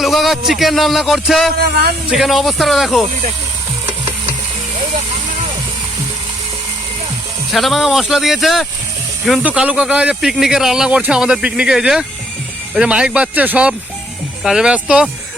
কালু কাকা চিকেন রান্না করছে। চিকেন অবস্থাটা দেখো। ছেটা ভাঙা মশলা দিয়েছে। কিন্তু কালু কাকা এই যে পিকনিকে রান্না করছে আমাদের পিকনিকে এই যে। ওই যে মাইক বাজছে সব। কাজে ব্যস্ত।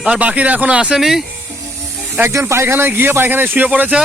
আর বাকিরা এখনও আসেনি। একজন পায়খানায় গিয়ে পায়খানায় শুয়ে পড়েছে।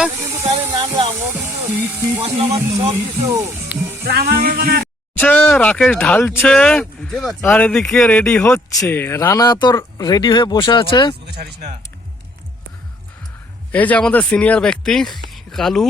রাকেশ ঢালছে আর এদিকে রেডি হচ্ছে। রানা তোর রেডি হয়ে বসে আছে। এই যে আমাদের সিনিয়র ব্যক্তি কালু।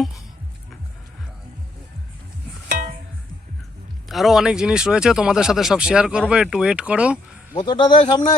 আরও অনেক জিনিস রয়েছে তোমাদের সাথে সব শেয়ার করব একটু ওয়েট করো। বোতলটা দেয় সামনে।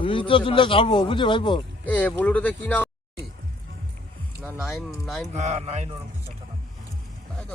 তুই তো তুলে ছাড়বো বুঝলি ভাইপো এ ব্লুটুথে কি নাম? না নাইন নাইন তাই তো।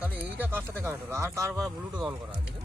তাহলে এইটা কার সাথে কানেক্ট হলো আর কারবার ব্লুটুথ অন করা আছে রে?